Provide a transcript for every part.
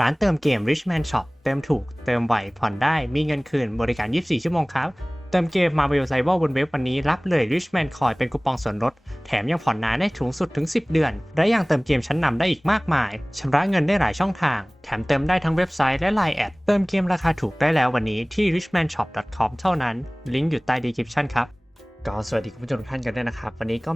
ร้านเติมเกม Richman Shop เติมถูก เติมไวผ่อนได้ มีเงินคืน บริการ 24 ชั่วโมงครับ เติมเกม Marvel c y b e r บนเว็บวันนี้ รับเลย Richman Coin เป็นคูปองส่วนลด แถมยังผ่อนนานได้สูงสุดถึง 10 เดือน และยังเติมเกมชั้นนำได้อีกมากมาย ชำระเงินได้หลายช่องทาง แถมเติมได้ทั้งเว็บไซต์และ Line แอด เติมเกมราคาถูกได้แล้ววันนี้ที่ richmanshop.com เท่านั้น ลิงก์อยู่ใต้ description ครับ ก็สวัสดีคุณผู้ชมทุกท่านกันด้วยนะครับ วันนี้ก็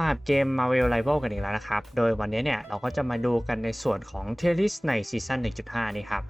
มาเกม Marvel Rival กันอีกแล้วนะครับ โดยวันนี้เนี่ยเราก็จะมาดูกันในส่วนของเทลิสในซีซั่น1.5 นี่ครับ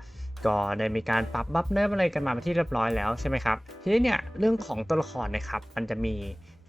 ก็ได้มีการปรับบัฟเนิร์ฟอะไรกันมาเป็นที่เรียบร้อยแล้วใช่ไหมครับ ทีนี้เนี่ยเรื่องของตัวละครนะครับมันจะมี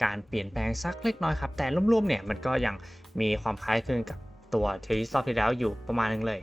การเปลี่ยนแปลงสักเล็กน้อยครับ แต่รวมๆเนี่ยมันก็ยังมีความคล้ายคลึงกับตัวเทลิสรอบที่แล้วอยู่ประมาณนึงเลย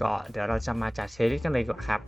ก็เดี๋ยวเราจะมาจากเทลิสกันเลยกว่าครับ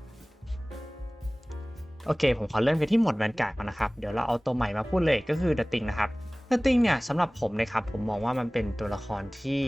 โอเค ผมขอเริ่มกันที่หมวดแวนการ์ดก่อนนะครับ เดี๋ยวเราเอาตัวใหม่มาพูดเลยก็คือเดอะติงนะครับเดอะติงเนี่ยสำหรับผมนะครับผมมองว่ามันเป็นตัวละครที่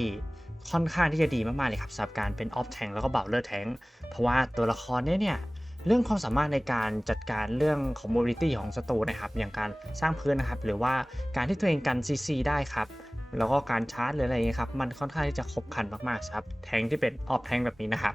ค่อนข้างที่จะดีมากๆเลยครับสำหรับการเป็นออฟแทงแล้วก็เบลเลอร์แทงเพราะว่าตัวละครเนี้เนี่ยเรื่องความสามารถในการจัดการเรื่องของ mobility ของศัตรูนะครับ อย่างการสร้างพื้นนะครับ หรือว่าการที่ตัวเองกัน CC ได้ครับ แล้วก็การชาร์จหรืออะไรเงี้ยครับ มันค่อนข้างที่จะครบครันมากๆครับ แทงที่เป็นออฟแทงแบบนี้นะครับ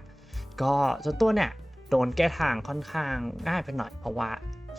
ก็ส่วนตัวเนี่ย โดนแก้ทางค่อนข้างง่ายไปหน่อย เพราะว่า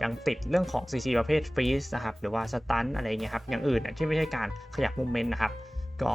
ยังติดเรื่องของ CC ประเภทฟรีซนะครับ หรือว่าสตันอะไรเงี้ยครับ อย่างอื่นน่ะที่ไม่ใช่การขยับมูเมนต์นะครับ ก็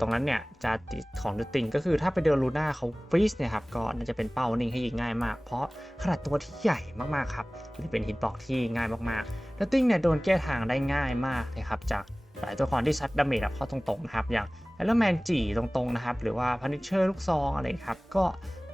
ตรงนั้นเนี่ยจะติดของดูติงก็คือถ้าไปเดินลูน่าเขาฟรีซเนี่ยครับ ก็น่าจะเป็นเป้านิ่งให้ยิงง่ายมาก เพราะขนาดตัวที่ใหญ่มากๆครับหรือเป็นฮิตบ็อกที่ง่ายมากๆดูติงเนี่ยโดนแก้ทางได้ง่ายมากนะครับจากหลายตัวละครที่ซัดดาเมจแบบเข้าตรงๆนะครับอย่างแอลแมนจีตรงๆนะครับหรือว่าพันิเชอร์ลูกซองอะไรครับก็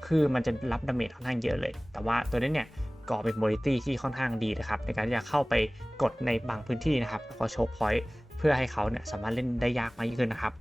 คือมันจะรับดาเมจค่อนข้างเยอะเลย แต่ว่าตัวนี้เนี่ยก็เป็นโมดิตี้ที่ค่อนข้างดีนะครับ ในการที่จะเข้าไปกดในบางพื้นที่นะครับ แล้วก็โชว์พอยต์เพื่อให้เขาเนี่ยสามารถเล่นได้ยากมากยิ่งขึ้นนะครับ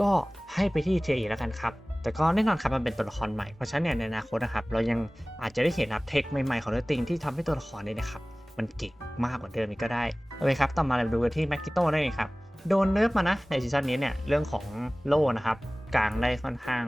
ก็ให้ไปที่เทอีแล้วกันครับ แต่ก็แน่นอนครับมันเป็นตัวละครใหม่ เพราะฉะนั้นเนี่ยในอนาคตนะครับ เรายังอาจจะได้เห็นอัพเทคใหม่ๆของเนื้อติงที่ทำให้ตัวละครเนี่ยนะครับ มันเก่งมากกว่าเดิมอีกก็ได้โอเคครับต่อมาเราดูกันที่แม็กกิโต้ได้เลยครับโดนเนิร์ฟมานะในซีซั่นนี้เนี่ยเรื่องของโล่นะครับกลางได้ค่อนข้าง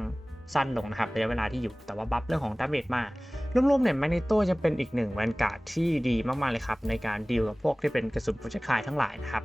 สั้นลงนะครับระยะเวลาที่อยู่แต่ว่าบัฟเรื่องของดาเมจมารวมๆเนี่ยแมกนิโตจะเป็นอีกหนึ่งแวนการ์ดที่ดีมากๆเลยครับ ในการดีลกับพวกที่เป็นกระสุนโปรเจคายทั้งหลายนะครับ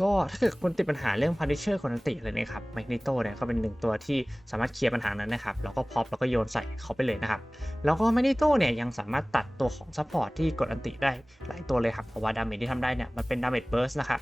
ก็ถ้าเกิดคุณติดปัญหาเรื่องพาร์ติเชอร์คนติอะไรเนี่ยครับแมกนิโตเนี่ยก็เป็นหนึ่งตัวที่สามารถเคลียร์ปัญหานั้นนะครับแล้วก็พอปแล้วก็โยนใส่เขาไปเลยนะครับ แล้วก็แมกนิโตเนี่ยยังสามารถตัดตัวของซัพพอร์ตที่กดอันติได้หลายตัวเลยครับเพราะว่าดาเมจที่ทำได้เนี่ยมันเป็นดาเมจเบิร์สนะครับ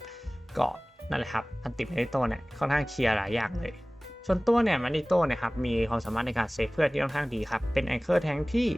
ก็นั่นแหละครับอันติแมกนิโตเนี่ยค่อนข้างเคลียร์หลายอย่างเลย ส่วนตัวเนี่ยมกนิโตเนี่ยครับมีความสามารถในการเซฟเพื่อนที่ค่อนข้างดีครับ เป็นแองเกอร์แทงที่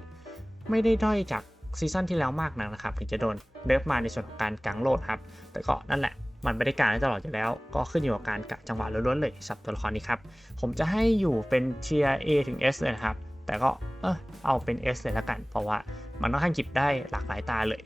ไม่ได้ด้อยจากซีซั่นที่แล้วมากนักนะครับถึงจะโดนเดิฟมาในส่วนของการกังโลดครับ แต่ก็นั่นแหละ มันไม่ได้การได้ตลอดอยู่แล้ว ก็ขึ้นอยู่กับการกะจังหวะล้วนๆเลยสำหรับตัวละครนี้ครับ ผมจะให้อยู่เป็นเทียร์ A ถึง S เลยนะครับ แต่ก็เออเอาเป็น S เลยละกัน เพราะว่ามันต้องข้างหยิบได้หลากหลายตาเลย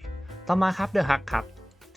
ต่อมาครับเดอะฮักครับ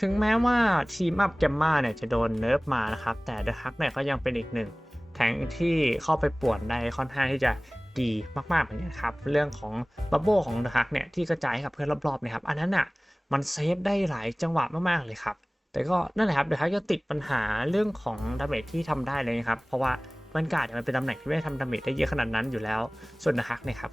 ถึงแม้ว่าทีมอัพแกมมาเนี่ยจะโดนเนิร์ฟมานะครับ แต่เดอะฮักเนี่ยก็ยังเป็นอีกหนึ่ง แทงที่เข้าไปป่วนได้ค่อนข้างที่จะดีมากๆเหมือนกันครับ เรื่องของบับเบิลของเดอะฮักเนี่ยที่กระจายให้กับเพื่อนรอบๆนะครับ อันนั้นอะมันเซฟได้หลายจังหวะมากๆเลยครับ แต่ก็นั่นแหละครับเดอะฮักจะติดปัญหาเรื่องของดาเมจที่ทำได้เลยนะครับ เพราะว่าแวนการ์ดเนี่ยมันเป็นตำแหน่งที่ไม่ได้ทำดาเมจได้เยอะขนาดนั้นอยู่แล้ว ส่วนเดอะฮักเนี่ยครับ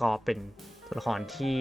ก็เป็นตัวละครที่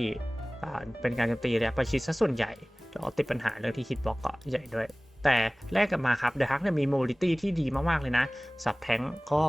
เป็นการโจมตีระยะประชิดซะส่วนใหญ่แล้วติดปัญหาเรื่องที่ฮิตบล็อกก็ใหญ่ด้วย แต่แลกกับมาครับเดอะฮักเนี่ยมีโมบิลิตี้ที่ดีมากๆเลยนะสับแทงก็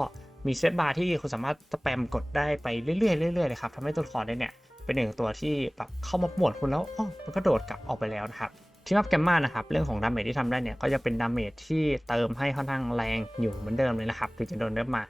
มีเซตบาร์ที่คุณสามารถสแปมกดได้ไปเรื่อยๆเรื่อยๆเลยครับทำให้ตัวละครเนี่ยเป็นหนึ่งตัวที่แบบเข้ามาป่วนคุณแล้วอ๋อมันก็โดดกลับออกไปแล้วนะครับทีมอัพแกมมานะครับเรื่องของดาเมจที่ทำได้เนี่ยก็จะเป็นดาเมจที่เติมให้ค่อนข้างแรงอยู่เหมือนเดิมเลยนะครับถึงจะโดนเริ่มมา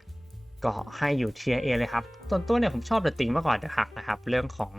ก็ให้อยู่เทียเอเลยครับส่วนตัวเนี่ยผมชอบเดอะติงมากกว่าเดอะฮักนะครับเรื่องของ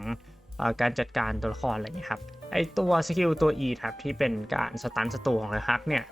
การจัดการตัวละครอะไรอย่างเงี้ยครับ ไอตัวสกิลตัว E ครับที่เป็นการสตันศัตรูของเดอะฮักเนี่ย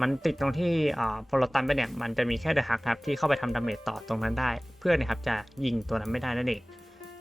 มันติดตรงที่อ่าพอเราตันไปเนี่ยมันจะมีแค่เดอะฮักครับที่เข้าไปทำดาเมจต่อตรงนั้นได้ เพื่อนนะครับจะยิงตัวนั้นไม่ได้นั่นเอง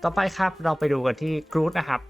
ต่อไปครับเราไปดูกันที่กรูดนะครับ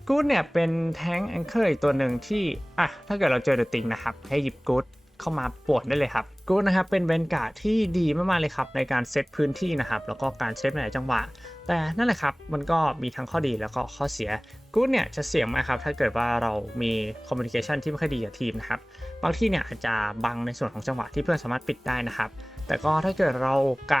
กรูดเนี่ยเป็นแท้งแองเกอร์อีกตัวหนึ่งที่อะถ้าเกิดเราเจอเดอะติงนะครับให้หยิบกรูด เข้ามาปวดได้เลยครับกู๊ดนะครับเป็นเวนการ์ดที่ดีมากๆเลยครับในการเซตพื้นที่นะครับแล้วก็การเซตในหลายจังหวะ แต่นั่นแหละครับมันก็มีทั้งข้อดีแล้วก็ข้อเสียกู๊ดเนี่ยจะเสี่ยงมากครับถ้าเกิดว่าเรามีคอมมิวนิเคชันที่ไม่ค่อยดีกับทีมนะครับบางที่เนี่ยอาจจะบังในส่วนของจังหวะที่เพื่อนสามารถปิดได้นะครับแต่ก็ถ้าเกิดเรากะ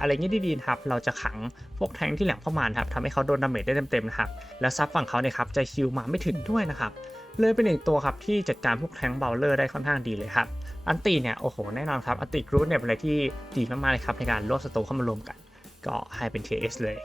อะไรเงี้ยดีๆครับ เราจะขังพวกแทงที่แหลมเข้ามานครับทำให้เขาโดนดาเมจได้เต็มๆนะครับ แล้วซับฝั่งเขาเนี่ยครับจะฮิวมาไม่ถึงด้วยนะครับ เลยเป็นหนึ่งตัวครับที่จัดการพวกแทงเบลเลอร์ได้ค่อนข้างดีเลยครับ อันตีเนี่ยโอ้โหแน่นอนครับอันตีกรูดเนี่ยเป็นอะไรที่ดีมากๆเลยครับในการรวบศัตรูเข้ามารวมกัน ก็ให้เป็น TS เลย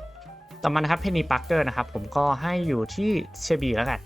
ต่อมานะครับเพนนีปักเกอร์นะครับผมก็ให้อยู่ที่เชบีแล้วกัน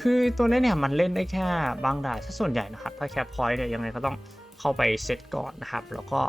คือตัวนี้เนี่ยมันเล่นได้แค่บางด่านซะส่วนใหญ่นะครับ ถ้าแคปพอยต์เนี่ยยังไงก็ต้องเข้าไปเซตก่อนนะครับ แล้วก็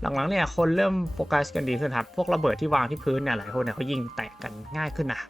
หลังๆเนี่ยคนเริ่มโฟกัสกันดีขึ้นครับ พวกระเบิดที่วางที่พื้นเนี่ยหลายคนเนี่ยเขายิงแตกกันง่ายขึ้นนะ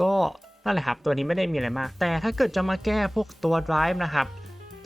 ก็นั่นแหละครับ ตัวนี้ไม่ได้มีอะไรมาก แต่ถ้าเกิดจะมาแก้พวกตัว drive นะครับ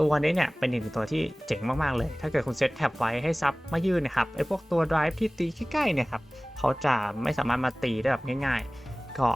ตัวนี้เนี่ยเป็นอีกหนึ่งตัวที่เจ๋งมาก ๆ เลย ถ้าเกิดคุณเซตแท็บไว้ให้ซับมายืนนะครับไอ้พวกตัว drive ที่ตีใกล้ๆเนี่ยครับเขาจะไม่สามารถมาตีได้แบบง่าย ๆ ก็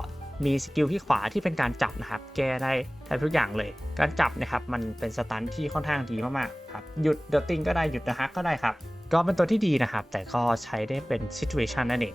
มีสกิลที่ขวาที่เป็นการจับนะครับ แก้ได้แทบทุกอย่างเลย การจับนะครับมันเป็นสตันที่ค่อนข้างดีมากๆครับหยุดเดอ t ติงก็ได้หยุดเดอะฮักก็ได้ครับ ก็เป็นตัวที่ดีนะครับ แต่ก็ใช้ได้เป็น situation นั่นเอง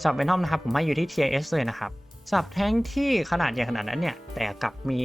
สำหรับเวนอมนะครับผมให้อยู่ที่ tier S เลยนะครับสำหรับแท้งที่ขนาดใหญ่ขนาดนั้นเนี่ยแต่กลับมี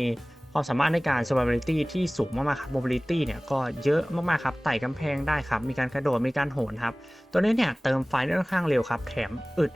ความสามารถในการ survivability ที่สูงมากๆครับ mobility เนี่ยก็เยอะมากๆครับไต่กำแพงได้ครับ มีการกระโดดมีการโหนครับ ตัวนี้เนี่ยเติมไฟได้ค่อนข้างเร็วครับ แถมอึด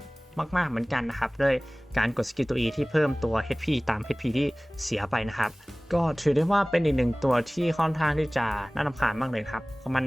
มากๆเหมือนกันนะครับด้วยการกดสกิลตัว E ที่เพิ่มตัว HP ตาม HP ที่เสียไปนะครับ ก็ถือได้ว่าเป็นอีกหนึ่งตัวที่ค่อนข้างที่จะน่ารำคาญมากเลยครับเพราะมัน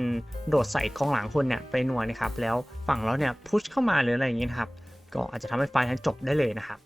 โดดใส่กองหลังคุณเนี่ยไปหน่วยนะครับแล้วฝั่งเราเนี่ยพุชเข้ามาหรืออะไรอย่างนี้นครับก็อาจจะทำให้ไฟนั้นจบได้เลยนะครับ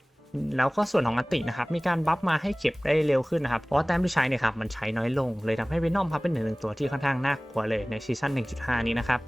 แล้วก็ส่วนของอัตินะครับมีการบัฟมาให้เก็บได้เร็วขึ้นนะครับเพราะแต้มที่ใช้เนี่ยครับมันใช้น้อยลง เลยทำให้เวนอมครับเป็นหนึ่งตัวที่ค่อนข้างน่ากลัวเลยในซีซั่น1.5 นี้นะครับ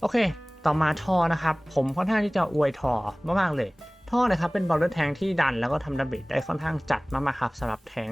โอเค ต่อมาทอนะครับผมค่อนข้างที่จะอวยทอมากๆเลยท่อนะครับเป็นบอลเลอร์แทงที่ดันแล้วก็ทำดาเมจได้ค่อนข้างจัดมากๆครับสำหรับแทง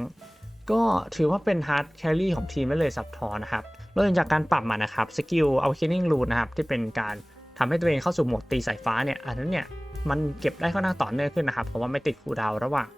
ก็ถือว่าเป็นฮาร์ดแครี่ของทีมไม่เลยสับทอนะครับเริ่มจากการปรับมานะครับสกิลเอาเคนนิงรูนะครับที่เป็นการทำให้ตัวเองเข้าสู่หมวดตีสายฟ้าเนี่ยอันนั้นเนี่ย มันเก็บได้ค่อนข้างต่อเนื่องขึ้นนะครับเพราะว่าไม่ติดคูดาวระหว่าง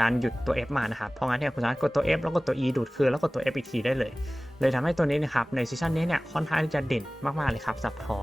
การหยุดตัว F มานะครับ เพราะงั้นเนี่ยคุณสามารถกดตัว F แล้วก็ตัว E ดูดคืนแล้วกดตัว F อีกทีได้เลย เลยทำให้ตัวนี้นะครับในซีซั่นนี้เนี่ยค่อนข้างจะเด่นมากๆเลยครับสับทอ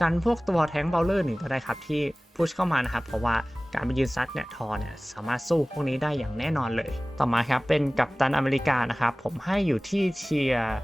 กันพวกตัวแทงเบลเลอร์หนึ่งก็ได้ครับที่พุชเข้ามานะครับ เพราะว่าการไปยืนซัดเนี่ยทอเนี่ยสามารถสู้พวกนี้ได้อย่างแน่นอนเลย ต่อมาครับเป็นกัปตันอเมริกานะครับผมให้อยู่ที่เทียร์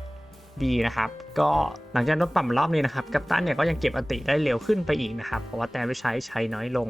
B นะครับ ก็หลังจากลดปั่มรอบนี้นะครับกัปตันเนี่ยก็ยังเก็บอติได้เร็วขึ้นไปอีกนะครับ เพราะว่าแต้มที่ใช้ใช้น้อยลง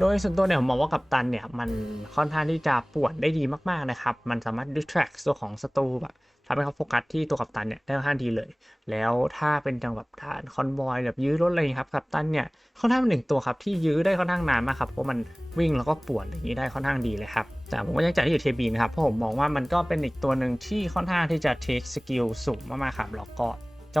โดยส่วนตัวเนี่ยผมมองว่ากัปตันเนี่ยมันค่อนข้างที่จะป่วนได้ดีมากๆนะครับ มันสามารถ distract ตัวของศัตรูแบบทำให้เขาโฟกัสที่ตัวกัปตันเนี่ยได้ค่อนข้างดีเลย แล้วถ้าเป็นจังแบบฐานคอนบอยแบบยื้อรถอะไรครับกัปตันเนี่ยค่อนข้างเป็นหนึ่งตัวครับที่ยื้อได้ค่อนข้างนานมากครับเพราะมันวิ่งแล้วก็ป่วนอย่างนี้ได้ค่อนข้างดีเลยครับแต่ผมก็ยังจัดที่อยู่เทบีนะครับเพราะผมมองว่ามันก็เป็นอีกตัวหนึ่งที่ค่อนข้างที่จะเทคสกิลสูงมากๆครับแล้วก็จั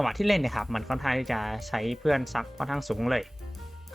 งหวะที่เล่นเนี่ยครับมันค่อนข้างที่จะใช้เพื่อนซักค่อนข้างสูงเลย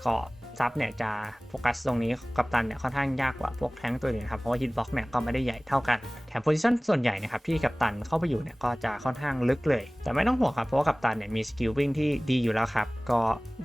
ก็ ซับเนี่ยจะโฟกัสตรงนี้กับตันเนี่ยค่อนข้างยากกว่าพวกแท้งตัวอื่นครับเพราะว่าฮิตบ็อกเนี่ยก็ไม่ได้ใหญ่เท่ากันแถมโพซิชันส่วนใหญ่นะครับที่กัปตันเข้าไปอยู่เนี่ยก็จะค่อนข้างลึกเลย แต่ไม่ต้องห่วงครับเพราะว่ากัปตันเนี่ยมีสกิลวิ่งที่ดีอยู่แล้วครับก็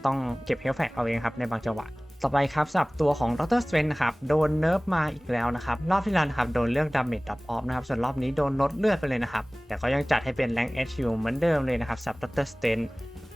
ต้องเก็บเฮลแฟกเอาเองครับในบางจังหวะต่อไปครับสำหรับตัวของดรสเวนนะครับโดนเนิร์ฟมาอีกแล้วนะครับรอบที่แล้วนะครับโดนเลือกดาเมจดับออฟนะครับส่วนรอบนี้โดนลดเลือดไปเลยนะครับแต่ก็ยังจัดให้เป็นแรงเอชยูเหมือนเดิมเลยนะครับสำหรับดรสเวน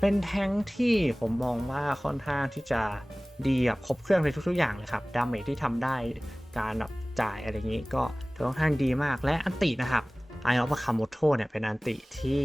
เป็นแท้งที่ผมมองว่าค่อนข้างที่จะดีแบบครบเครื่องในทุกๆอย่างเลยครับ ดาเมจที่ทำได้การแบบจ่ายอะไรอย่างนี้ก็ถือค่อนข้างดีมากและอันตินะครับไอออฟคาโมโตเนี่ยเป็นอันติที่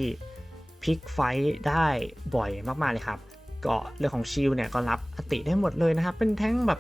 พลิกไฟต์ได้บ่อยมากๆเลยครับก็เรื่องของชิลเนี่ยก็รับอันติได้หมดเลยนะครับ เป็นแท้งแบบ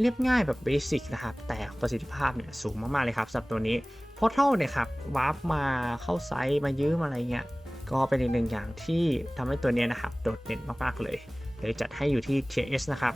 เรียบง่ายแบบเบสิกนะครับ แต่ประสิทธิภาพเนี่ยสูงมากๆเลยครับสำหรับตัวนี้พอเท่าเนี่ยครับวาร์ปมาเข้าไซส์มายื้อมาอะไรเงี้ย ก็เป็นอีกหนึ่งอย่างที่ทำให้ตัวนี้นะครับโดดเด่นมากๆเลยเลยจัดให้อยู่ที่ Tier S นะครับ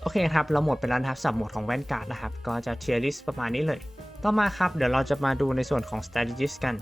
โอเคครับ เราหมดไปแล้วนะครับสับหมวดของแว่นการ์ดนะครับ ก็จะ Tier List ประมาณนี้เลย ต่อมาครับ เดี๋ยวเราจะมาดูในส่วนของ Strategist กัน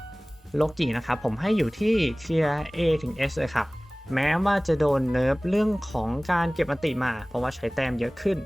โลกินะครับ ผมให้อยู่ที่ Tier A ถึง S เลยครับ แม้ว่าจะโดนเนิร์ฟเรื่องของการเก็บอันติมา เพราะว่าใช้แต้มเยอะขึ้น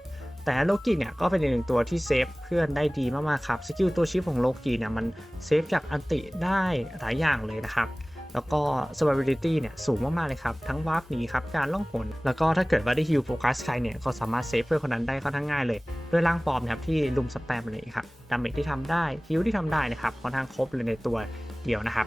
แต่โลกิเนี่ยก็เป็นอีกหนึ่งตัวที่เซฟเพื่อนได้ดีมากๆครับ สกิลตัวชิปของโลกิเนี่ยมันเซฟจากอันติได้หลายอย่างเลยนะครับ แล้วก็ survivability เนี่ยสูงมากๆเลยครับ ทั้งวาร์ปหนีครับ การล่องหนแล้วก็ถ้าเกิดว่าได้ฮิลโฟกัสใครเนี่ยก็สามารถเซฟเพื่อนคนนั้นได้ค่อนข้างง่ายเลย ด้วยร่างปลอมนะครับที่ลุมสแปมเลยครับดาเมจที่ทำได้ฮิลที่ทำได้นะครับค่อนข้างครบเลยในตัวเดียวนะครับ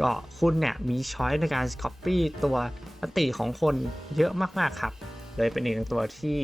ก็คุณเนี่ยมีช้อยในการ copy ตัวอติของคนเยอะมากๆครับ เลยเป็นอีกหนึ่งตัวที่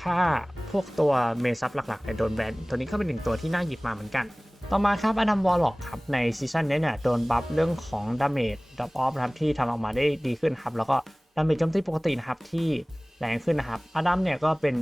ถ้าพวกตัวเมซับหลักๆเนี่ยโดนแบนตัวนี้ก็เป็นหนึ่งตัวที่น่าหยิบมาเหมือนกัน ต่อมาครับอดัมวอลล็อกครับในซีซั่นนี้เนี่ยโดนบัฟเรื่องของดาเมจดับออฟครับที่ทำออกมาได้ดีขึ้นครับแล้วก็ดาเมจโจมตีปกตินะครับที่แรงขึ้นนะครับอดัมเนี่ยก็เป็น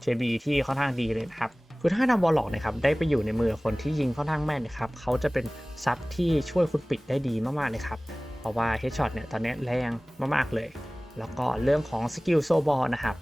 เชบีที่ค่อนข้างดีเลยนะครับคือถ้าดัมวอลล็อกนะครับได้ไปอยู่ในมือคนที่ยิงค่อนข้างแม่นนะครับเขาจะเป็นซับที่ช่วยคุณปิดได้ดีมากๆเลยครับเพราะว่าเฮดช็อตเนี่ยตอนนี้แรงมากๆเลย แล้วก็เรื่องของสกิลโซบอลนะครับ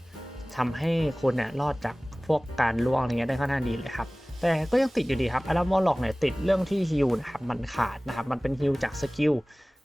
ทำให้คุณเนี่ยรอดจากพวกการล่วงอะไรเงี้ยได้ค่อนข้างดีเลยครับ แต่ก็ยังติดอยู่ดีครับอาร์มอลล็อกเนี่ยติดเรื่องที่ฮิลนะครับมันขาดนะครับมันเป็นฮิลจากสกิล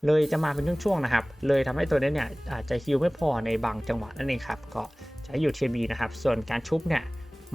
เลยจะมาเป็นช่วงๆนะครับ เลยทำให้ตัวนี้เนี่ยอาจจะฮิลไม่พอในบางจังหวะนั่นเองครับ ก็ใช้อยู่ TB นะครับ ส่วนการชุบเนี่ย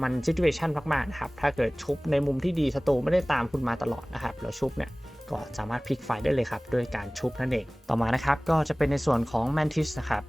มันซิ t u เ t ชันมากๆนะครับ ถ้าเกิดชุบในมุมที่ดีสตูไม่ได้ตามคุณมาตลอดนะครับ แล้วชุบเนี่ยก็สามารถพลิกไฟได้เลยครับด้วยการชุบนั่นเอง ต่อมานะครับก็จะเป็นในส่วนของ Mantis นะครับ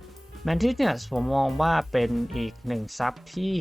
Mantis เนี่ยผมมองว่าเป็นอีกหนึ่งซับที่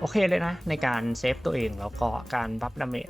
โอเคเลยนะ ในการเซฟตัวเองแล้วก็การบัฟดาเมจ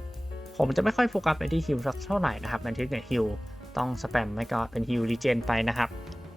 ผมจะไม่ค่อยโฟกัสไปที่ฮิลสักเท่าไหร่นะครับ Mantis เนี่ยฮิลต้องสแปมไม่ก็เป็นฮิลรีเจนไปนะครับ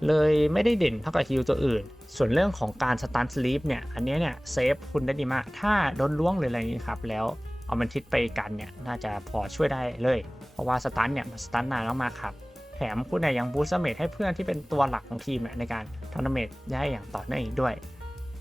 เลยไม่ได้เด่นเท่ากับฮิลตัวอื่น ส่วนเรื่องของการสตันสลีปเนี่ยอันนี้เนี่ยเซฟคุณได้ดีมาก ถ้าโดนล้วงหรืออะไรนี้ครับแล้วเอามันทิศไปกันเนี่ยน่าจะพอช่วยได้เลย เพราะว่าสตันเนี่ยมันสตันนานมากครับแถมคุณเนี่ยยังบูสต์เมทให้เพื่อนที่เป็นตัวหลักของทีมเนี่ยในการทอนเมทได้อย่างต่อเนื่องอีกด้วย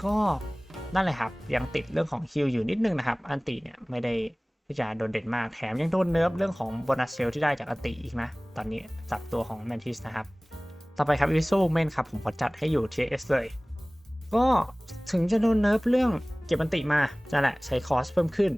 ก็ นั่นแหละครับ ยังติดเรื่องของคิวอยู่นิดนึงนะครับ อันติเนี่ยไม่ได้ที่จะโดนเด่นมาก แถมยังโดนเนิร์ฟเรื่องของโบนัสเซลที่ได้จากอันติอีกนะ ตอนนี้จับตัวของแมนทิสนะครับ ต่อไปครับวิซูเมนครับผมขอจัดให้อยู่ TS เลย ก็ถึงจะโดนเนิร์ฟเรื่องเก็บอันติมาจะแหละใช้คอสเพิ่มขึ้น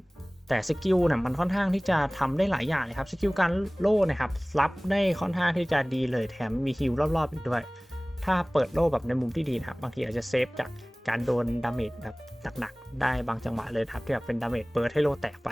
แต่สกิลเนี่ยมันค่อนข้างที่จะทำได้หลายอย่างเลยครับ สกิลการโล่นะครับรับได้ค่อนข้างที่จะดีเลยแถมมีฮิลรอบๆอีกด้วย ถ้าเปิดโล่แบบในมุมที่ดีนะครับบางทีอาจจะเซฟจาก การโดนดาเมจแบบหนักๆได้บางจังหวะเลยครับที่แบบเป็นดาเมจเปิดให้โลแตกไป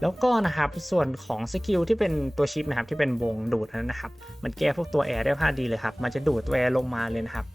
แล้วก็นะครับส่วนของสกิลที่เป็นตัวชิปนะครับที่เป็นวงดูดนั้นนะครับ มันแก้พวกตัวแอร์ได้พาดีเลยครับ มันจะดูดตัวแอร์ลงมาเลยนะครับ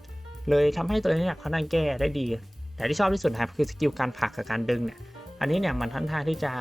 เลยทำให้ตัวนี้เนี่ยค่อนข้างแก้ได้ดี แต่ที่ชอบที่สุดนะครับคือสกิลการผลักกับการดึงเนี่ย อันนี้เนี่ยมันค่อนข้าที่จะ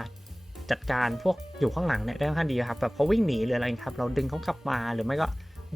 จัดการพวกอยู่ข้างหลังเนี่ยได้ค่อนข้างดีครับแบบเขาวิ่งหนีหรืออะไรครับ เราดึงเขากลับมาหรือไม่ก็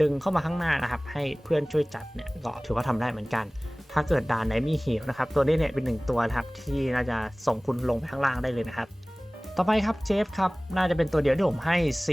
ดึงเข้ามาข้างหน้านะครับ ให้เพื่อนช่วยจัดเนี่ยก็ถือว่าทำได้เหมือนกัน ถ้าเกิดด่านไหนมีหิวนะครับ ตัวนี้เนี่ยเป็นหนึ่งตัวครับที่น่าจะส่งคุณลงไปข้างล่างได้เลยนะครับ ต่อไปครับเจฟครับน่าจะเป็นตัวเดียวที่ผมให้ C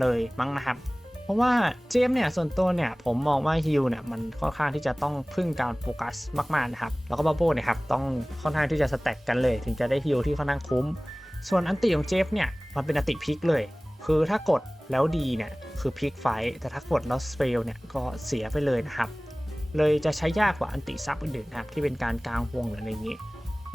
เลยมั้งนะครับ เพราะว่าเจฟเนี่ยส่วนตัวเนี่ยผมมองว่าฮิลเนี่ยมันค่อนข้างที่จะต้องพึ่งการโฟกัสมากๆนะครับแล้วก็บับเบิลเนี่ยครับต้องค่อนข้างที่จะสแต็กกันเลย ถึงจะได้ฮิลที่ค่อนข้างคุ้ม ส่วนอันติของเจฟเนี่ยมันเป็นอันติพลิกเลย คือถ้ากดแล้วดีเนี่ยคือพลิกไฟท์แต่ถ้ากดแล้วสเปลเนี่ยก็เสียไปเลยนะครับ เลยจะใช้ยากกว่าอันติซับอื่นๆนะครับที่เป็นการกลางวงหรืออะไรอย่างนี้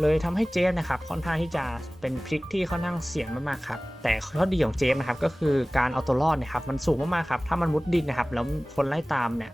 เลยทำให้เจฟนะครับค่อนข้างที่จะเป็นพลิกที่ค่อนข้างเสี่ยงมากๆครับแต่ข้อดีของเจฟนะครับก็คือการเอาตัวรอดเนะครับมันสูงมากๆครับถ้ามันมุดดินนะครับแล้วคนไล่ตามเนี่ย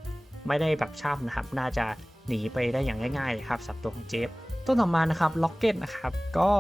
ไม่ได้แบบช่ำนะครับน่าจะหนีไปได้อย่างง่ายๆเลยครับสับตัวของเจฟตัวต่อมานะครับล็อกเก็ตนะครับก็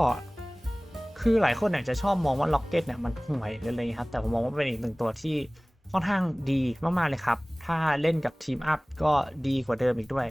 คือหลายคนเนี่ยจะชอบมองว่าล็อกเก็ตเนี่ยมันห่วยหรืออะไรอย่างงี้ครับแต่ผมมองว่าเป็นอีกหนึ่งตัวที่ ค่อนข้างดีมากๆเลยครับ ถ้าเล่นกับทีมอัพก็ดีกว่าเดิมอีกด้วย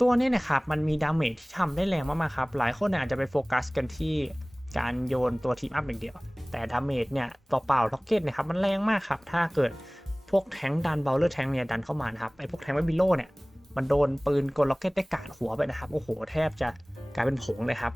ตัวนี้นะครับมันมีดาเมจที่ทำได้แรงมากๆครับ หลายคนเนี่ยอาจจะไปโฟกัสกันที่การโยนตัวทีมอัพอย่างเดียว แต่ดาเมจเนี่ยตัวเปล่าล็อกเก็ตนะครับมันแรงมากครับ ถ้าเกิดพวกแทงดันเบลเลอร์แทงเนี่ยดันเข้ามานะครับ ไอ้พวกแทงไม่บิโลเนี่ยมันโดนปืนกลล็อกเก็ตได้กาดหัวไปนะครับ โอ้โห แทบจะกลายเป็นผงเลยครับ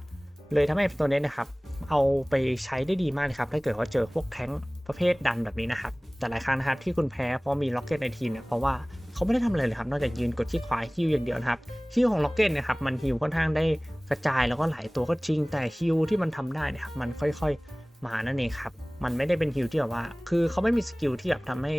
เลยทำให้ตัวนี้นะครับ เอาไปใช้ได้ดีมากเลยครับ ถ้าเกิดว่าเจอพวกแท้งประเภทดันแบบนี้นะครับ แต่หลายครั้งนะครับที่คุณแพ้เพราะมีล็อกเก็ตในทีมเนี่ยเพราะว่าเขาไม่ได้ทำอะไรเลยครับ นอกจากยืนกดที่ขวาฮิวอย่างเดียวนะครับฮิวของล็อกเก็ตนะครับมันฮิวค่อนข้างได้กระจายแล้วก็หลายตัวก็จริง แต่ฮิวที่มันทำได้เนี่ยครับมันค่อยๆมานั่นเองครับมันไม่ได้เป็นฮิวที่แบบว่า คือเขาไม่มีสกิลที่แบบทำให้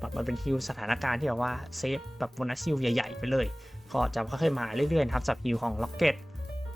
แบบมันเป็นฮิวสถานการณ์ที่แบบว่าเซฟแบบโบนัสฮิวใหญ่ ๆ ไปเลย ก็จะค่อยๆมาเรื่อยๆครับสับฮิวของล็อกเก็ต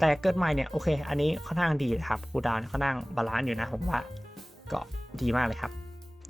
แต่เกิดใหม่เนี่ยโอเค อันนี้ค่อนข้างดีนะครับคูดาวค่อนข้างบาลานซ์อยู่นะผมว่าก็ดีมากเลยครับ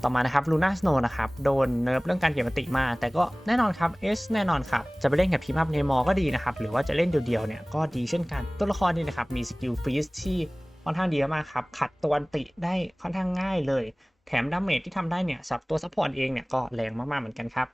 ต่อมานะครับลูน่าสโนนะครับโดนเนิร์ฟเรื่องการเก็บอันติมา แต่ก็แน่นอนครับเอสแน่นอนครับ จะไปเล่นกับทีมัพเนมอก็ดีนะครับ หรือว่าจะเล่นเดียวๆเนี่ยก็ดีเช่นกัน ตัวละครนี่นะครับ มีสกิลฟรีสที่ค่อนข้างดีมากครับ ขัดตัวอันติได้ค่อนข้างง่ายเลย แถมดาเมจที่ทำได้เนี่ยสับตัวซัพพอร์ตเองเนี่ยก็แรงมากๆเหมือนกันครับ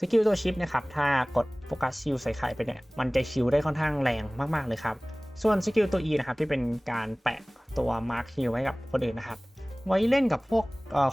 สกิลตัวชิปนะครับถ้ากดโฟกัสชิลใส่ไข่ไปเนี่ยมันจะชิลได้ค่อนข้างแรงมากๆเลยครับ ส่วนสกิลตัว E นะครับที่เป็นการแปะตัวมาร์คฮิลไว้กับคนอื่นนะครับ ไว้เล่นกับพวก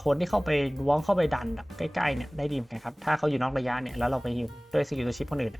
คนที่เข้าไปล้วงเข้าไปดันแบบใกล้ๆเนี่ยได้ดีเหมือนกันครับ ถ้าเขาอยู่นอกระยะเนี่ยแล้วเราไปฮิวด้วยสกิลตัวชิปคนอื่น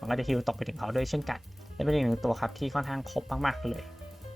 มันก็จะฮิวตกไปถึงเขาด้วยเช่นกันและเป็นอีกหนึ่งตัวครับที่ค่อนข้างครบมากๆเลย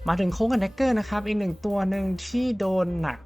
มาถึงโค้งกับแดกเกอร์นะครับอีกหนึ่งตัวหนึ่งที่โดนหนัก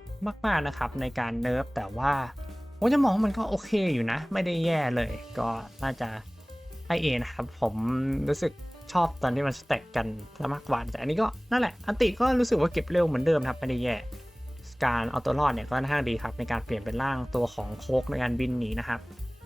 มากๆนะครับในการเนิร์ฟแต่ว่าผมจะมองมันก็โอเคอยู่นะ ไม่ได้แย่เลย ก็น่าจะให้เอนะครับ ผมรู้สึก ชอบตอนที่มันสแต็กกันซะมากกว่าแต่อันนี้ก็นั่นแหละ อันติก็รู้สึกว่าเก็บเร็วเหมือนเดิมครับไม่ได้แย่การเอาตัวรอดเนี่ยก็ค่อนข้างดีครับในการเปลี่ยนเป็นร่างตัวของโคกในการบินหนีนะครับ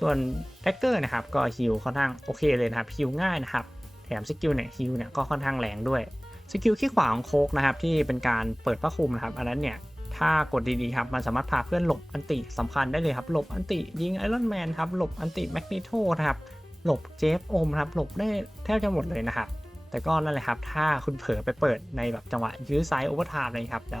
ส่วนแดกเกอร์นะครับก็ฮิลค่อนข้างโอเคเลยนะครับฮิลง่ายนะครับแถมสกิลเนี่ยฮิลเนี่ยก็ค่อนข้างแรงด้วยสกิลขี้ขวาของโคกนะครับที่เป็นการเปิดผ้าคลุมนะครับอันนั้นเนี่ยถ้ากดดีๆครับมันสามารถพาเพื่อนหลบอันติสำคัญได้เลยครับหลบอันติยิงไอรอนแมนครับหลบอันติแมกนีโตนะครับ หลบเจฟโอมครับหลบได้แทบจะหมดเลยนะครับ แต่ก็นั่นแหละครับ ถ้าคุณเผลอไปเปิดในแบบจังหวะยื้อไซส์โอเวอร์ไทม์เลยครับแล้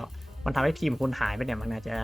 วมันทำให้ทีมคุณหายไปเนี่ยมันอาจจะ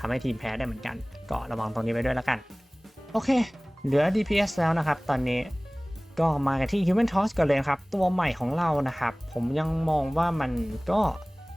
ทำให้ทีมแพ้ได้เหมือนกัน ก็ระวังตรงนี้ไว้ด้วยแล้วกัน โอเค เหลือ DPS แล้วนะครับ ตอนนี้ก็มากันที่ Human Toss ก่อนเลยครับ ตัวใหม่ของเรานะครับ ผมยังมองว่ามันก็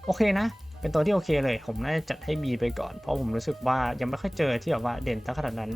โอเคนะ เป็นตัวที่โอเคเลย ผมน่าจะจัดให้ B ไปก่อน เพราะผมรู้สึกว่ายังไม่ค่อยเจอที่แบบว่าเด่นสักขนาดนั้น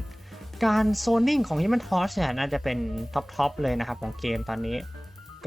การโซนนิ่งของ Human Toss เนี่ยน่าจะเป็นท็อปๆเลยนะครับของเกมตอนนี้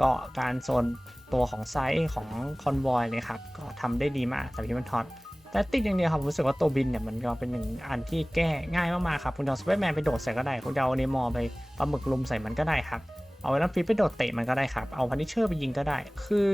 ก็การโซนตัวของไซส์ของคอนวอยเลยครับ ก็ทำได้ดีมากสำหรับฮิมันทอตแต่ติดอย่างเดียวครับรู้สึกว่าตัวบินเนี่ยมันก็เป็นหนึ่งอันที่แก้ง่ายมากๆครับ คุณเอาสไปแมนไปโดดใส่ก็ได้ คุณเอาเนมอไปปลาหมึกลุมใส่มันก็ได้ครับ เอาไอ้น้ำฟิปไปโดดเตะมันก็ได้ครับ เอาพันิเชอร์ไปยิงก็ได้ คือ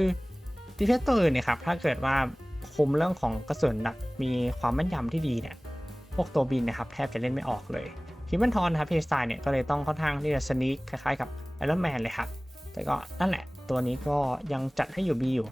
ดีเฟสตัวอื่นเนี่ยครับถ้าเกิดว่าคุมเรื่องของกระสุนหนักมีความแม่นยำที่ดีเนี่ยพวกตัวบินนะครับแทบจะเล่นไม่ออกเลย ฮิมันทอนครับเพย์สไตล์เนี่ยก็เลยต้องค่อนข้างที่จะสนีคคล้ายๆกับไอรอนแมนเลยครับ แต่ก็นั่นแหละ ตัวนี้ก็ยังจัดให้อยู่ B อยู่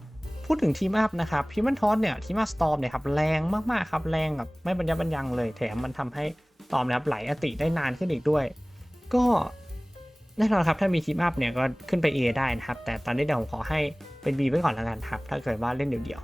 พูดถึงทีมอัพนะครับพิมันทอสเนี่ยทีมอัพสตอมเนี่ยครับแรงมากๆครับแรงแบบไม่บรรยับบรรยังเลย แถมมันทำให้ตอมนะครับไหลอติได้นานขึ้นอีกด้วย ก็แน่นอนครับถ้ามีทีมอัพเนี่ยก็ขึ้นไป A ได้นะครับ แต่ตอนนี้เดี๋ยวผมขอให้เป็น B ไว้ก่อนแล้วกันครับ ถ้าเกิดว่าเล่นเดี่ยว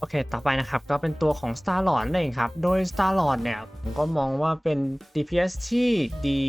โอเค ต่อไปนะครับก็เป็นตัวของ Star Lord นั่นเองครับ โดย Star Lord เนี่ยผมก็มองว่าเป็น DPS ที่ดี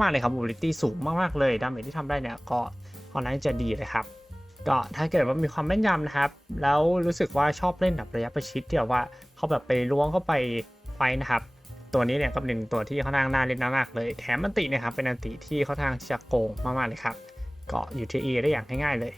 มาก ๆ เลยครับ mobility สูงมาก ๆ เลยดาเมจที่ทำได้เนี่ยก็ค่อนข้างจะดีเลยครับ ก็ถ้าเกิดว่ามีความแม่นยำนะครับ แล้วรู้สึกว่าชอบเล่นแบบระยะประชิดที่แบบว่าเขาแบบไปล้วงเข้าไปไฟนะครับ ตัวนี้เนี่ยก็เป็นหนึ่งตัวที่ค่อนข้างน่าเล่นมากๆเลย แถมมันตินะครับเป็นอันติที่ค่อนข้างที่จะโกงมากๆเลยครับก็อยู่ที่ E ได้อย่างง่ายๆเลย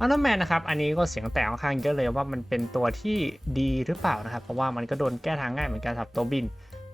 อันนั้นแมนนะครับ อันนี้ก็เสียงแตกค่อนข้างเยอะเลยว่ามันเป็นตัวที่ดีหรือเปล่านะครับ เพราะว่ามันก็โดนแก้ทางง่ายเหมือนกันสำหรับตัวบิน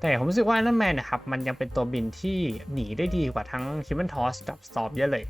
แต่ผมรู้สึกว่าอันนั้นแมนนะครับมันยังเป็นตัวบินที่หนีได้ดีกว่าทั้ง Human Toss กับ Storm เยอะเลย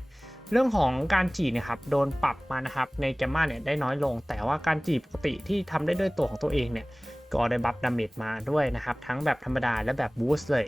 เรื่องของการจีเนี่ยครับโดนปรับมานะครับในแกมมาเนี่ยได้น้อยลง แต่ว่าการจีบปกติที่ทำได้ด้วยตัวของตัวเองเนี่ยก็ได้บัฟดาเมจมาด้วยนะครับทั้งแบบธรรมดาและแบบบูสต์เลย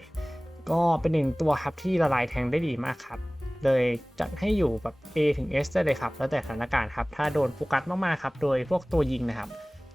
ก็เป็นหนึ่งตัวครับที่ละลายแทงได้ดีมากครับ เลยจัดให้อยู่แบบ A ถึง S ได้เลยครับ แล้วแต่สถานการณ์ครับ ถ้าโดนโฟกัสมากๆครับ โดยพวกตัวยิงนะครับ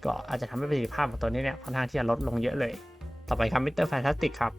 ก็อาจจะทำให้ประสิทธิภาพของตัวนี้เนี่ยค่อนข้างที่จะลดลงเยอะเลย ต่อไปครับมิสเตอร์แฟนตาสติกครับ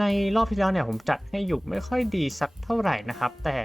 ในรอบที่แล้วเนี่ยผมจัดให้อยู่ไม่ค่อยดีสักเท่าไหร่นะครับ แต่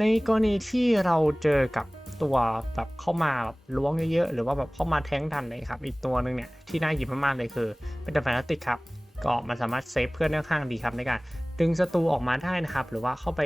ในกรณีที่เราเจอกับตัวแบบเข้ามาแบบล้วงเยอะๆ หรือว่าแบบเข้ามาแท้งทันเลยครับ อีกตัวหนึ่งเนี่ยที่น่าหยิบมากๆเลยคือเป็นแฟนตาติกครับ ก็มันสามารถเซฟเพื่อนค่อนข้างดีครับในการดึงศัตรูออกมาได้นะครับ หรือว่าเข้าไป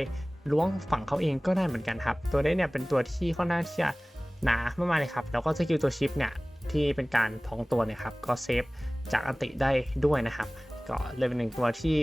ล้วงฝั่งเขาเองก็ได้เหมือนกันครับ ตัวนี้เนี่ยเป็นตัวที่ค่อนข้างที่จะหนามากๆเลยครับ แล้วก็สกิลตัวชิปเนี่ยที่เป็นการพองตัวเนี่ยครับก็เซฟจากอันติได้ด้วยนะครับ ก็เลยเป็นหนึ่งตัวที่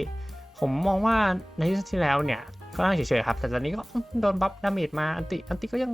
ผมมองว่าในที่แล้วเนี่ยก็น่าเฉยๆครับ แต่ตอนนี้ก็โดนบัฟดาเมจมาอันติอันติก็ยัง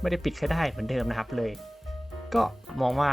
ไม่ได้ปิดแค่ได้เหมือนเดิมนะครับเลย ก็มองว่า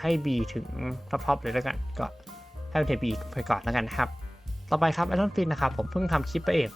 ให้ B ถึงท็อปๆเลยแล้วกัน ก็ให้เป็น B ไปก่อนแล้วกันครับ ต่อไปครับไอรอนฟินนะครับ ผมเพิ่งทำคลิปไปเอง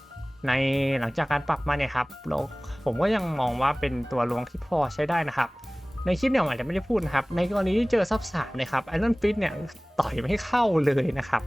ในหลังจากการปรับมาเนี่ยครับแล้วผมก็ยังมองว่าเป็นตัวลวงที่พอใช้ได้นะครับ ในคลิปเนี่ยอาจจะไม่ได้พูดนะครับ ในกรณีที่เจอซับสามนะครับไอรอนฟิตเนี่ยต่อยไม่เข้าเลยนะครับ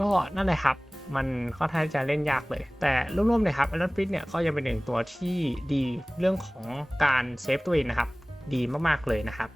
ก็นั่นแหละครับมันค่อนข้างจะเล่นยากเลย แต่รวมๆเนี่ยครับไอรอนฟิตเนี่ยก็ยังเป็นหนึ่งตัวที่ดีเรื่องของการเซฟตัวเองนะครับ ดีมากๆเลยนะครับ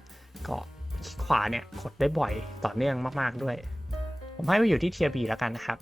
ก็ขวาเนี่ยกดได้บ่อยต่อเนื่องมากๆด้วย ผมให้ไปอยู่ที่เทียบีแล้วกันนะครับ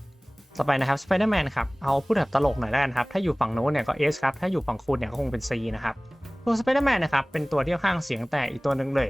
ต่อไปนะครับสไปเดอร์แมนครับ เอาพูดแบบตลกหน่อยแล้วกันครับ ถ้าอยู่ฝั่งโน้นเนี่ยก็ S ครับ ถ้าอยู่ฝั่งคุณเนี่ยก็คงเป็น C นะครับ ตัวสไปเดอร์แมนนะครับ เป็นตัวที่ข้างเสียงแตกอีกตัวหนึ่งเลย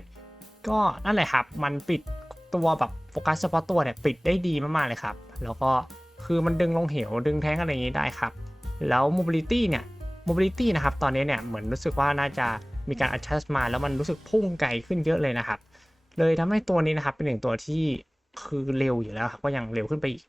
ก็นั่นแหละครับ มันปิดตัวแบบโฟกัสเฉพาะตัวเนี่ยปิดได้ดีมากๆเลยครับ แล้วก็คือมันดึงลงเหวดึงแท้งอะไรอย่างนี้ได้ครับ แล้ว mobility เนี่ย mobility นะครับ ตอนนี้เนี่ยเหมือนรู้สึกว่าน่าจะมีการ adjust มา แล้วมันรู้สึกพุ่งไกลขึ้นเยอะเลยนะครับ เลยทำให้ตัวนี้นะครับเป็นหนึ่งตัวที่คือเร็วอยู่แล้วครับก็ยังเร็วขึ้นไปอีก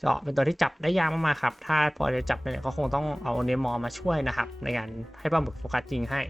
เก็เป็นตัวที่จับได้ยากมากๆครับ ถ้าพอจะจับเนี่ยก็คงต้องเอาเนมอมาช่วยนะครับ ในการให้ปลาหมึกโฟกัสจริงให้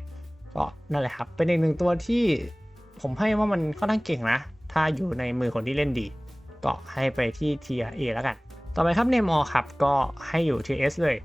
ก็นั่นแหละครับ เป็นอีกหนึ่งตัวที่ผมให้ว่ามันค่อนข้างเก่งนะ ถ้าอยู่ในมือคนที่เล่นดี ก็ให้ไปที่ Tier A แล้วกัน ต่อไปครับเนมอครับก็ให้อยู่ Tier S เลย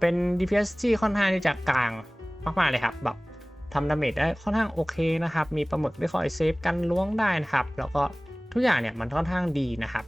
เป็น DPS ที่ค่อนข้างที่จะกลางมากๆเลยครับแบบทำดาเมจได้ค่อนข้างโอเคนะครับ มีปลาหมึกได้คอยเซฟกันล้วงได้นะครับ แล้วก็ทุกอย่างเนี่ยมันค่อนข้างดีนะครับ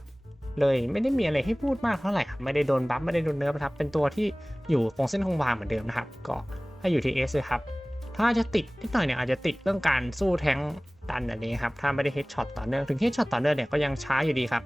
เลยไม่ได้มีอะไรให้พูดมากเท่าไหร่ครับไม่ได้โดนบัฟไม่ได้โดนเนิร์ฟนะครับเป็นตัวที่อยู่คงเส้นคงวาเหมือนเดิมนะครับ ก็ให้อยู่ที่ S เลยครับถ้าจะติดนิดหน่อยเนี่ยอาจจะติดเรื่องการสู้แทงตันอันนี้ครับถ้าไม่ได้เฮดช็อตต่อเนื่องถึงเฮดช็อตต่อเนื่องเนี่ยก็ยังช้าอยู่ดีครับ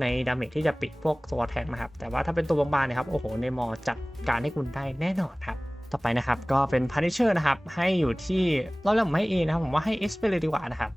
ในดาเมจที่จะปิดพวกตัวแทงนะครับ แต่ว่าถ้าเป็นตัวบางๆเนี่ยครับ โอ้โห ในมอจัดการให้คุณได้แน่นอนครับ ต่อไปนะครับ ก็เป็น Punisher นะครับ ให้อยู่ที่เรอบแรกผมให้นะครับ ผมว่าให้ S ไปเลยดีกว่านะครับ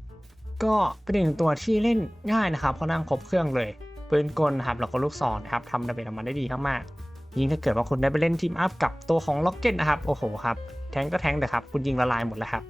ก็เป็นหนึ่งตัวที่เล่นง่ายนะครับเพราะนั่งครบเครื่องเลย ปืนกลนะครับแล้วก็ลูกศรนะครับทำดาเมจออกมาได้ดีมากๆยิ่งถ้าเกิดว่าคุณได้ไปเล่นทีมอัพกับตัวของล็อกเก็ตนะครับโอ้โหครับแทงก็แทงแต่ครับคุณยิงละลายหมดแล้วครับ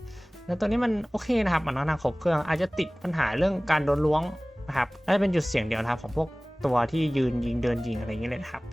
แล้วตัวนี้มันโอเคนะครับมันค่อนางครบเครื่องอาจจะติดปัญหาเรื่องการโดนล้วงนะครับน่าจะเป็นจุดเสี่ยงเดียวนะครับของพวกตัวที่ยืนยิงเดินยิงอะไรอย่างเงี้ยเลยครับ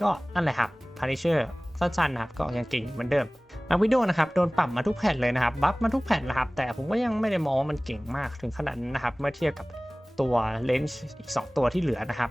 ก็นั่นแหละครับ Punisher สั้นๆนะครับก็ยังเก่งเหมือนเดิมมาวิดีโอนะครับโดนปรับมาทุกแผ่นเลยนะครับบัฟมาทุกแผ่นนะครับแต่ผมก็ยังไม่ได้มองว่ามันเก่งมากถึงขนาดนั้นนะครับเมื่อเทียบกับ ตัวเลนส์อีก 2 ตัวที่เหลือนะครับ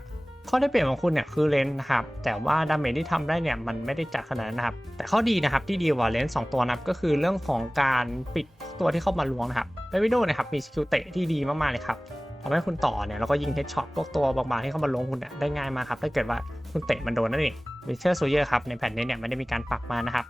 ข้อได้เปรียบของคุณเนี่ยคือเลนส์นะครับ แต่ว่าดาเมจที่ทำได้เนี่ยมันไม่ได้จัดขนาดนะครับ แต่ข้อดีนะครับที่ดีกว่าเลนส์สองตัวนะครับก็คือเรื่องของการปิดตัวที่เข้ามาล้วงนะครับในวิดีโอนะครับมีสกิลเตะที่ดีมากๆเลยครับทำให้คุณต่อเนี่ยแล้วก็ยิงเฮดช็อตพวกตัวบางๆที่เข้ามาลงคุณเนี่ยได้ง่ายมากครับถ้าเกิดว่าคุณเตะมันโดนนั่นเองวิเชอร์โซเยอร์ครับในแผ่นนี้เนี่ยไม่ได้มีการปรับมานะครับ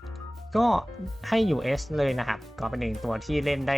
ก็ให้ US เลยนะครับ ก็เป็นหนึ่งตัวที่เล่นได้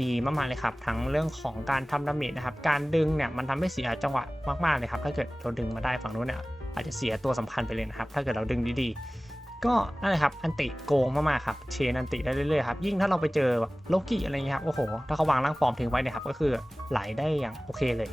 ดีมากๆเลยครับ ทั้งเรื่องของการทำดาเมจนะครับ การดึงเนี่ยมันทำให้เสียจังหวะมากๆเลยครับ ถ้าเกิดเราดึงมาได้ฝั่งนู้นเนี่ยอาจจะเสียตัวสำคัญไปเลยนะครับ ถ้าเกิดเราดึงดีๆ ก็นั่นแหละครับ อันติโกงมากๆครับ เชนอันติได้เรื่อยๆครับ ยิ่งถ้าเราไปเจอแบบโลกิอะไรเงี้ยครับ โอ้โห ถ้าเขาวางร่างปลอมทิ้งไว้เนี่ยครับ ก็คือไหลได้อย่างโอเคเลย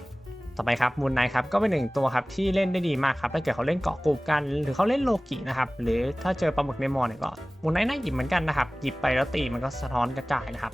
ต่อไปครับมูนไนครับ ก็เป็นหนึ่งตัวครับที่เล่นได้ดีมากครับ ถ้าเกิดเขาเล่นเกาะกลุ่มกัน หรือเขาเล่นโลกินะครับ หรือถ้าเจอปลาหมึกในมอเนี่ยก็มูนไนน่าหยิบเหมือนกันนะครับ หยิบไปแล้วตีมันก็สะท้อนกระจายนะครับ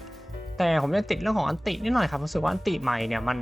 แต่ผมยังติดเรื่องของอันตินิดหน่อยครับรู้สึกว่าอันติใหม่เนี่ยมัน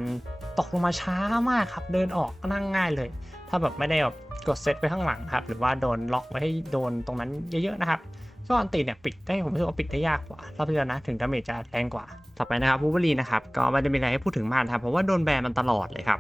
ตกลงมาช้ามากครับ เดินออกก็นั่งง่ายเลย ถ้าแบบไม่ได้แบบกดเซตไปข้างหลังครับ หรือว่าโดนล็อกไว้ให้โดนตรงนั้นเยอะๆนะครับก็อันติเนี่ยปิดได้ผมรู้สึกว่าปิดได้ยากกว่ารอบที่แล้วนะถึงดาเมจจะแรงกว่า ต่อไปนะครับบูเบอรีนะครับก็ไม่ได้มีอะไรให้พูดถึงมากครับเพราะว่าโดนแบนมันตลอดเลยครับ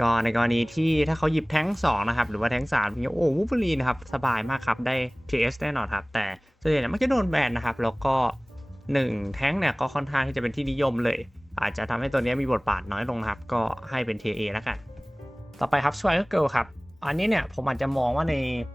ก็ในกรณีที่ถ้าเขาหยิบแท้ง2นะครับหรือว่าแท้ง3อย่างเงี้ยโอ้วูฟเฟอรีนะครับสบายมากครับได้ TS แน่นอนครับแต่ส่วนใหญ่เนี่ยมันจะโดนแบนนะครับแล้วก็ 1 แท้งเนี่ยก็ค่อนข้างที่จะเป็นที่นิยมเลย อาจจะทำให้ตัวนี้มีบทบาทน้อยลงครับ ก็ให้เป็น TA แล้วกัน ต่อไปครับ Swagger Girl ครับ อันนี้เนี่ยผมอาจจะมองว่าใน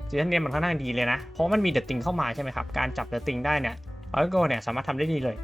ซีซั่นนี้มันค่อนข้างดีเลยนะ เพราะมันมีเดอะติงเข้ามาใช่ไหมครับ การจับเดอะติงได้เนี่ย Swagger Girl เนี่ยสามารถทำได้ดีเลย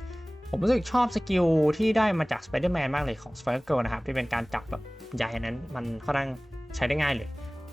ผมรู้สึกชอบสกิลที่ได้มาจาก Spider-Man มนมากเลยของ Swagger Girl นะครับที่เป็นการจับแบบใหญ่นั้นมันค่อนข้างใช้ได้ง่ายเลย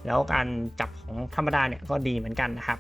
แล้วการจับของธรรมดาเนี่ยก็ดีเหมือนกันนะครับ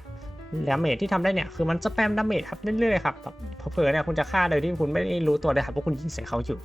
ดาเมจที่ทำได้เนี่ยคือมันสแปมดาเมจครับเรื่อยๆครับแบบเผลอเนี่ยคุณจะฆ่าโดยที่คุณไม่ได้รู้ตัวเลยครับว่าคุณยิงใส่เขาอยู่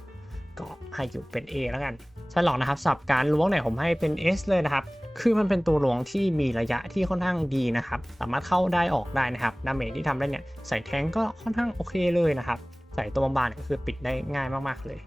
ก็ให้อยู่เป็น A แล้วกันใช่หรอกนะครับสับการล้วงเนี่ยผมให้เป็น S เลยนะครับ คือมันเป็นตัวล้วงที่มีระยะที่ค่อนข้างดีนะครับ สามารถเข้าได้ออกได้นะครับ ดาเมจที่ทำได้เนี่ยใส่แทงก็ค่อนข้างโอเคเลยนะครับ ใส่ตัวบางๆเนี่ยก็คือปิดได้ง่ายมากๆเลย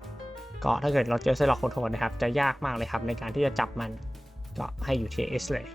ก็ถ้าเกิดเราเจอไซล็อกโคโทนนะครับ จะยากมากเลยครับในการที่จะจับมัน ก็ให้อยู่ที่ S เลย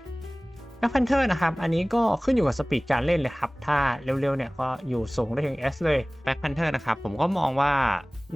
แบ็คแพนเทอร์นะครับ อันนี้ก็ขึ้นอยู่กับสปีดการเล่นเลยครับ ถ้าเร็วๆเนี่ยก็อยู่สูงได้ถึง S เลยแบ็คแพนเทอร์นะครับ ผมก็มองว่า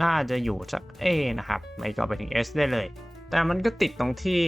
น่าจะอยู่จาก A นะครับ ไม่ก็ไปถึง S ได้เลย แต่มันก็ติดตรงที่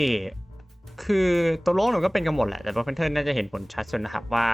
คือตัวโลกมันก็เป็นกันหมดแหละ แต่แบ็คแพนเทอร์น่าจะเห็นผลชัดสุดนะครับว่า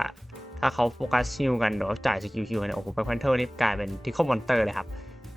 ถ้าเขาโฟกัสฮิลกันหรือว่าจ่ายสกิลฮิลเนี่ยโอ้โหแบ็คแพนเทอร์นี่กลายเป็นที่คอมมอนเตอร์เลยครับ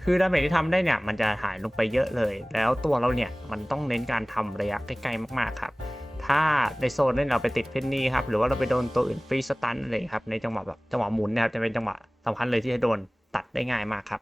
คือดาเมจที่ทำได้เนี่ยมันจะหายลงไปเยอะเลย แล้วตัวเราเนี่ยมันต้องเน้นการทำระยะใกล้ๆมากๆครับ ถ้าในโซนนั้นเราไปติดเพนนี่ครับหรือว่าเราไปโดนตัวอื่นฟรีสตันอะไรครับในจังหวะแบบจังหวะหมุนนะครับจะเป็นจังหวะสำคัญเลยที่จะโดนตัดได้ง่ายมากครับ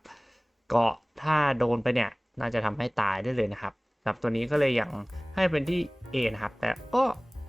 ก็ถ้าโดนไปเนี่ยน่าจะทำให้ตายได้เลยนะครับสำหรับตัวนี้ก็เลยยังให้เป็นที่ A นะครับ แต่ก็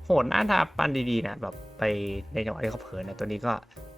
โหดนะถ้าปันดีๆนะแบบไปในจังหวะที่เขาเผลอนะตัวนี้ก็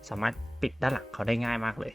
สามารถปิดด้านหลังเขาได้ง่ายมากเลย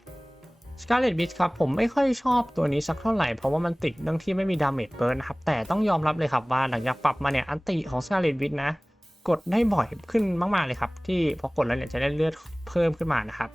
Scarlet Witch ครับผมไม่ค่อยชอบตัวนี้สักเท่าไหร่ เพราะว่ามันติดเรื่องที่ไม่มีดาเมจเบิร์นนะครับ แต่ต้องยอมรับเลยครับว่าหลังจากปรับมาเนี่ยอันติของ Scarlet Witch นะ กดได้บ่อยขึ้นมาก ๆ เลยครับ ที่พอกดแล้วเนี่ยจะได้เลือดเพิ่มขึ้นมานะครับ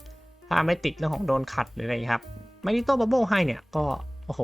ถ้าไม่ติดเรื่องของโดนขัดหรืออะไรครับไม่ได้โต้บับเบิลให้เนี่ยก็โอ้โห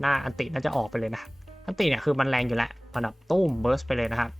หน้าอันติน่าจะออกไปเลยนะอันติเนี่ยคือมันแรงอยู่แล้วมันแบบตุ้มเบิร์สไปเลยนะครับ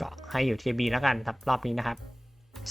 ก็ให้อยู่ทีบีแล้วกันครับรอบนี้นะครับ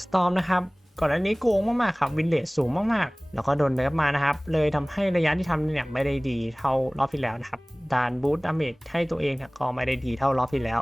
Storm นะครับ ก่อนหน้านี้โกงมากๆครับวินเลทสูงมากๆ แล้วก็โดนเนิร์ฟมานะครับ เลยทำให้ระยะที่ทำเนี่ยไม่ได้ดีเท่ารอบที่แล้วนะครับดานบูตดาเมจให้ตัวเองเนี่ยก็ไม่ได้ดีเท่ารอบที่แล้ว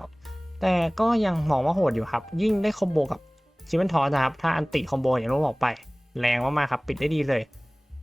แต่ก็ยังมองว่าโหดอยู่ครับ ยิ่งได้คอมโบกับชิมันทอสนะครับ ถ้าอันติคอมโบอย่างที่บอกไป แรงมากๆครับ ปิดได้ดีเลย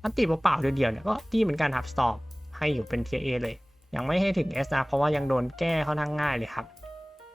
อันติเปล่าๆเดียวๆเนี่ยก็ดีเหมือนกันครับสตอมให้อยู่เป็นเทียเอเลย ยังไม่ให้ถึง S นะเพราะว่ายังโดนแก้ค่อนข้งง่ายเลยครับ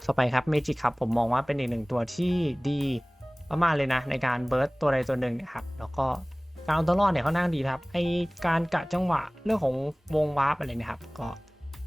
ต่อไปครับเมจิกครับผมมองว่าเป็นอีกหนึ่งตัวที่ดี ประมากๆเลยนะ ในการเบิร์ตตัวใดตัวหนึ่งนะครับ แล้วก็การเอาตัวรอดเนี่ยค่อนข้างดีครับไอการกะจังหวะเรื่องของวงวาร์ปอะไรเนะครับ ก็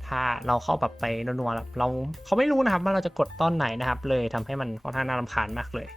ถ้าเราเข้าแบบไปนัวๆเราเขาไม่รู้นะครับว่าเราจะกดตอนไหนนะครับ เลยทำให้มันค่อนข้างน่ารำคาญมากเลย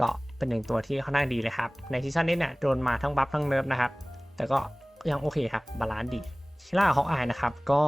ก็เป็นหนึ่งตัวที่ค่อนข้างดีเลยครับ ในซีซั่นนี้เนี่ยโดนมาทั้งบัฟทั้งเนิร์ฟนะครับ แต่ก็ยังโอเคครับบาลานซ์ดีเฮล่าฮอกอายนะครับก็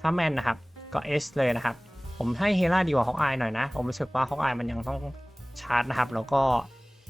ถ้าแมนนะครับก็เอสเลยนะครับ ผมให้เฮล่าดีกว่าฮอกอายหน่อยนะ ผมรู้สึกว่าฮอกอายมันยังต้อง ชาร์จนะครับ แล้วก็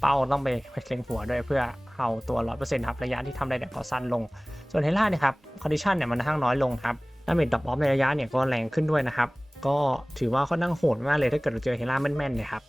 เป้าต้องไปเล็งหัวด้วยเพื่อเอาตัวร้อยเปอร์เซ็นต์ครับระยะที่ทำได้เนี่ยก็สั้นลง ส่วนเฮล่าเนี่ยครับคอนดิชันเนี่ยมันค่อนข้างน้อยลงครับดาเมจดรอปออฟในระยะเนี่ยก็แรงขึ้นด้วยนะครับ ก็ถือว่าค่อนข้างโหดมากเลยถ้าเกิดเราเจอเฮล่าแม่นๆเนี่ยครับ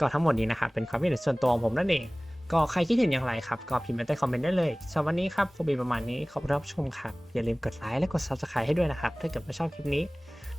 ก็ทั้งหมดนี้นะครับเป็นความคิดเห็นส่วนตัวของผมนั่นเองก็ใครคิดเห็นอย่างไรครับ ก็พิมพ์มาใต้คอมเมนต์ได้เลยสำหรับวันนี้ครับคงมีประมาณนี้ขอบคุณที่รับชมครับ อย่าลืมกดไลค์และกด subscribe ให้ด้วยนะครับ ถ้าเกิดว่าชอบคลิปนี้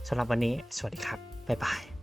สำหรับวันนี้ สวัสดีครับ บ๊ายบาย